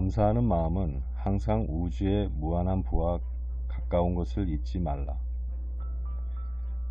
감사하는 마음은 항상 우주의 무한한 부와 가까운 것을 잊지 말라.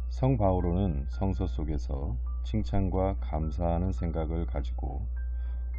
성 바오로는 성서 속에서 칭찬과 감사하는 생각을 가지고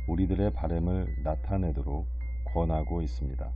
우리들의 바램을 나타내도록 권하고 있습니다.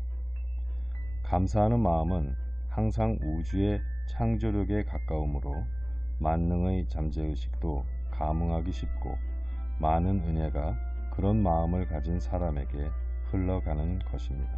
감사하는 마음은 항상 우주의 창조력에 가까우므로 만능의 잠재의식도 감응하기 쉽고 많은 은혜가 그런 마음을 가진 사람에게 흘러가는 것입니다.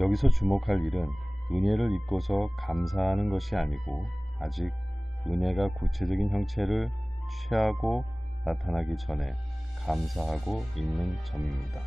여기서 주목할 일은 은혜를 입고서 감사하는 것이 아니고 아직 은혜가 구체적인 형체를 취하고 나타나기 전에 감사하고 있는 점입니다.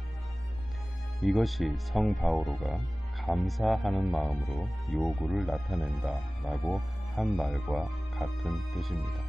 이것이 성 바오로가 감사하는 마음으로 요구를 나타낸다 라고 한 말과 같은 뜻입니다.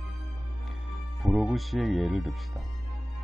브로그 씨의 예를 듭시다.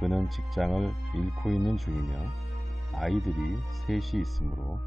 그는 직장을 잃고 있는 중이며 아이들이 셋이 있으므로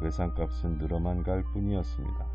외상값은 늘어만 갈 뿐이었습니다.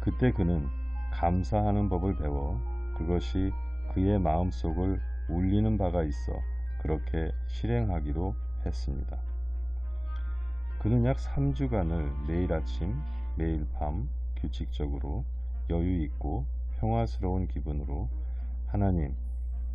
그때 그는 감사하는 법을 배워 그것이 그의 마음속을 울리는 바가 있어 그렇게 실행하기로 했습니다. 그는 약 3주간을 매일 아침, 매일 밤 규칙적으로 여유 있고 평화스러운 기분으로 하나님,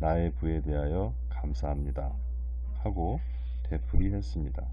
나의 부에 대하여 감사합니다. 하고 되풀이했습니다.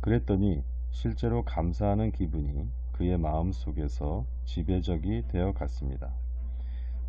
그랬더니 실제로 감사하는 기분이 그의 마음 속에서 지배적이 되어 갔습니다.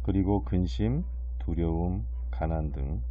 그리고 근심, 두려움, 가난 등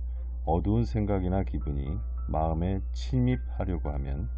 어두운 생각이나 기분이 마음에 침입하려고 하면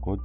곧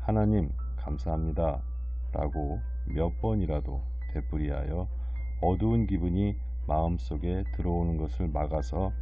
하나님 감사합니다 라고 몇 번이라도 되풀이하여 어두운 기분이 마음속에 들어오는 것을 막아서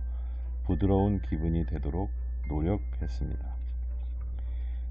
부드러운 기분이 되도록 노력했습니다.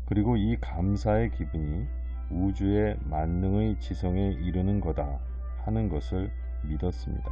그리고 이 감사의 기분이 우주의 만능의 지성에 이르는 거다 하는 것을 믿었습니다.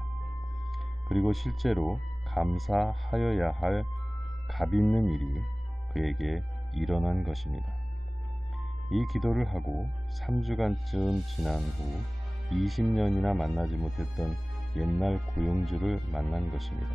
그리고 실제로 감사하여야 할 값 있는 일이 그에게 일어난 것입니다. 이 기도를 하고 3주간쯤 지난 후 20년이나 만나지 못했던 옛날 고용주를 만난 것입니다.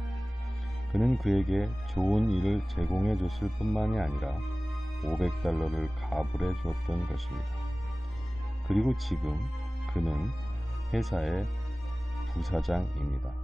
그는 그에게 좋은 일을 제공해 줬을 뿐만이 아니라 500달러를 가불해 주었던 것입니다. 그리고 지금 그는 회사의 부사장입니다.